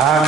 Amen.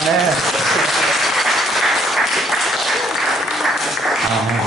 Amen.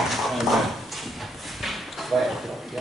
Vad är det?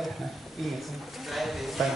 Är det? Ingen som...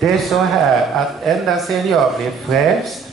Det är så här att ända sedan jag blev frälst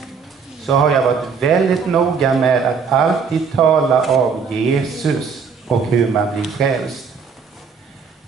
så har jag varit väldigt noga med att alltid tala om Jesus och hur man blir frälst.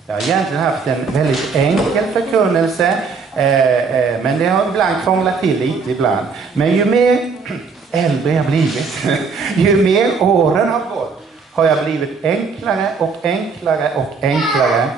Jag har egentligen haft en väldigt enkel förkunnelse, Eh, eh, men det har ibland krånglat till lite ibland. Men ju mer äldre jag blivit, ju mer åren har gått, har jag blivit enklare och enklare och enklare.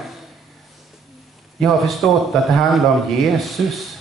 Jag har förstått att det handlar om Jesus.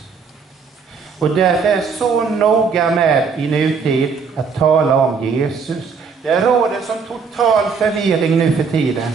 Och därför är jag så noga med i nutid att tala om Jesus. Det råder som total förvirring nu för tiden.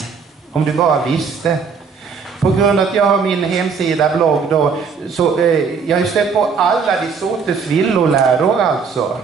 Om du bara visste. På grund av att jag har min hemsida, blogg då, så eh, jag har stött på alla de sorters villoläror alltså.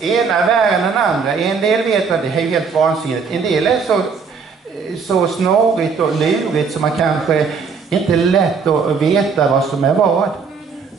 Ena värre än den andra. En del vet att det är helt vansinnigt. En del är så, eh, så snårigt och lurigt så man kanske inte är lätt att veta vad som är vad.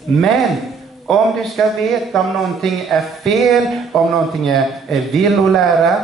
Men om du ska veta om någonting är fel, om någonting är, är villolära,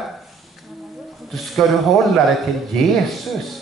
då ska du hålla dig till Jesus.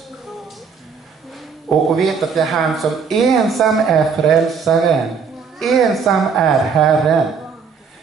Och, vet veta att det är han som ensam är frälsaren, ensam är Herren.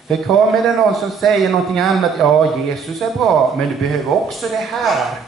För kommer det någon som säger någonting annat, ja Jesus är bra, men du behöver också det här.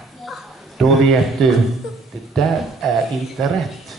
Då vet du, det där är inte rätt.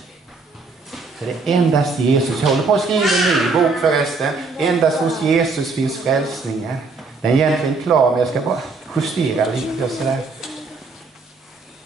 För det är endast Jesus. Jag håller på att skriva en ny bok förresten. Endast hos Jesus finns frälsningen. Den är egentligen klar, men jag ska bara justera lite och sådär.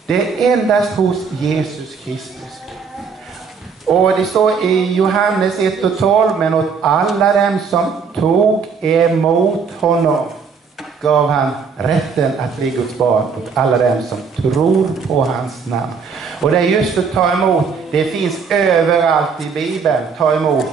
Det är endast hos Jesus Kristus. Och det står i Johannes 1 och 12, men åt alla dem som tog emot honom gav han rätten att bli Guds barn åt alla dem som tror på hans namn. Och det är just att ta emot, det finns överallt i Bibeln, ta emot.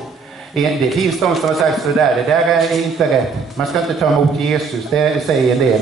Det finns de som har sagt sådär, det där är inte rätt. Man ska inte ta emot Jesus, det säger en del.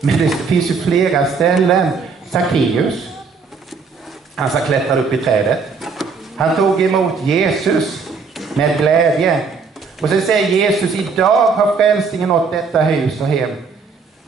Men det finns ju flera ställen. Sackeus, han som klättrade upp i trädet. Han tog emot Jesus med glädje. Och så säger Jesus, idag har frälsningen nått detta hus och hem.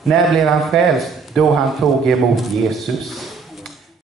När blev han frälst? Då han tog emot Jesus.